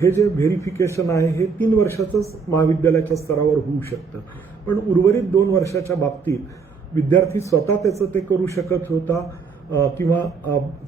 हे जे व्हेरिफिकेशन आहे हे तीन वर्षाचंच महाविद्यालयाच्या स्तरावर होऊ शकतं. पण उर्वरित दोन वर्षाच्या बाबतीत विद्यार्थी स्वतः त्याचं ते करू शकत होता किंवा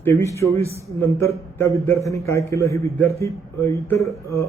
तेवीस चोवीस नंतर त्या विद्यार्थ्यांनी काय केलं हे विद्यार्थी इतर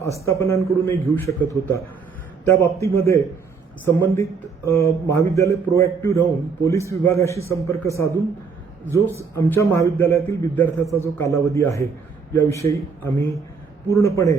आस्थापनांकडूनही घेऊ शकत होता. त्या बाबतीमध्ये संबंधित महाविद्यालय प्रोएक्टिव्ह राहून पोलीस विभागाशी संपर्क साधून जो आमच्या महाविद्यालयातील विद्यार्थ्याचा जो कालावधी आहे याविषयी आम्ही पूर्णपणे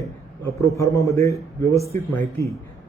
प्रोफार्मामध्ये व्यवस्थित माहिती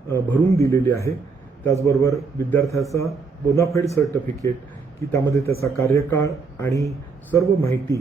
भरून दिलेली आहे. त्याचबरोबर विद्यार्थ्याचा बोनाफाईड सर्टिफिकेट की त्यामध्ये त्याचा कार्यकाळ आणि सर्व माहिती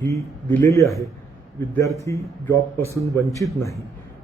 ही दिलेली आहे. विद्यार्थी जॉबपासून वंचित नाही.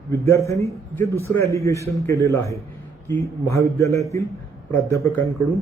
विद्यार्थ्यांनी जे दुसरं ॲलिगेशन केलेलं आहे की महाविद्यालयातील प्राध्यापकांकडून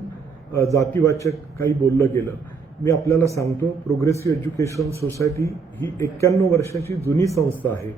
जातीवाचक काही बोललं गेलं मी आपल्याला सांगतो प्रोग्रेसिव्ह एज्युकेशन सोसायटी ही एक्क्याण्णव वर्षाची जुनी संस्था आहे.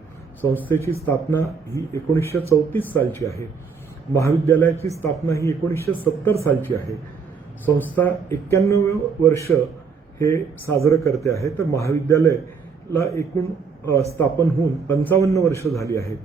संस्थेची स्थापना ही एकोणीसशे चौतीस सालची आहे. महाविद्यालयाची स्थापना ही एकोणीसशे सत्तर सालची आहे. संस्था एक्क्याण्णव वर्ष हे साजरं करते आहे. तर महाविद्यालयाला एकूण स्थापन होऊन पंचावन्न वर्ष झाली आहेत.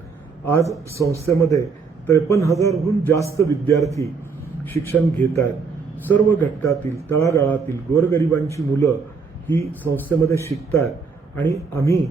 आज संस्थेमध्ये त्रेपन्न हजारहून जास्त विद्यार्थी शिक्षण घेत आहेत. सर्व घटकातील तळागाळातील गोरगरिबांची मुलं ही संस्थेमध्ये शिकत आहेत आणि आम्ही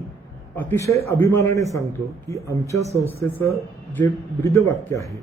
अतिशय अभिमानाने सांगतो की आमच्या संस्थेचं जे ब्रीदवाक्य आहे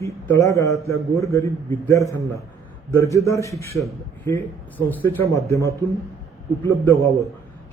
की तळागाळातल्या गोरगरीब विद्यार्थ्यांना दर्जेदार शिक्षण हे संस्थेच्या माध्यमातून उपलब्ध व्हावं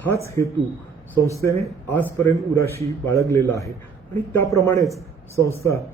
हाच हेतू संस्थेने आजपर्यंत उराशी बाळगलेला आहे. आणि त्याप्रमाणेच संस्था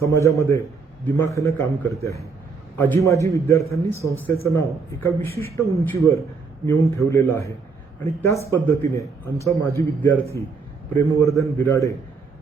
समाजामध्ये दिमाखानं काम करते आहे. आजी माजी विद्यार्थ्यांनी संस्थेचं नाव एका विशिष्ट उंचीवर नेऊन ठेवलेलं आहे. आणि त्याच पद्धतीने आमचा माजी विद्यार्थी प्रेमवर्धन बिराडे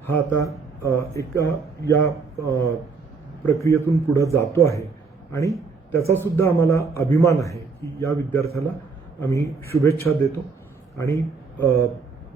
हा आता एका या प्रक्रियेतून पुढे जातो आहे. आणि त्याचा सुद्धा आम्हाला अभिमान आहे की या विद्यार्थ्याला आम्ही शुभेच्छा देतो. आणि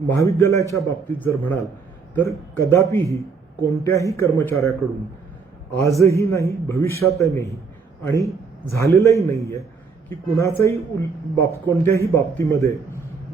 महाविद्यालयाच्या बाबतीत जर म्हणाल तर कदापिही कोणत्याही कर्मचाऱ्याकडून आजही नाही भविष्यातही नाही आणि झालेलंही नाही आहे की कुणाचाही उल बाब कोणत्याही बाबतीमध्ये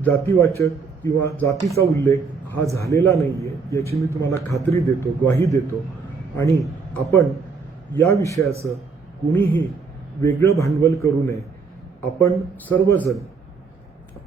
जातीवाचक किंवा जातीचा उल्लेख हा झालेला नाही आहे याची मी तुम्हाला खात्री देतो ग्वाही देतो. आणि आपण या विषयाचं कुणीही वेगळं भांडवल करू नये. आपण सर्वजण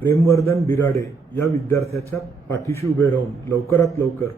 प्रेमवर्धन बिराडे या विद्यार्थ्याच्या पाठीशी उभे राहून लवकरात लवकर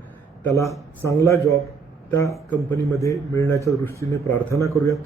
त्याला चांगला जॉब त्या कंपनीमध्ये मिळण्याच्या दृष्टीने प्रार्थना करूयात.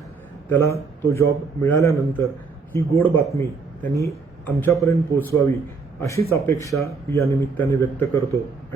त्याला तो जॉब मिळाल्यानंतर ही गोड बातमी त्यांनी आमच्यापर्यंत पोहोचवावी अशीच अपेक्षा मी या निमित्ताने व्यक्त करतो.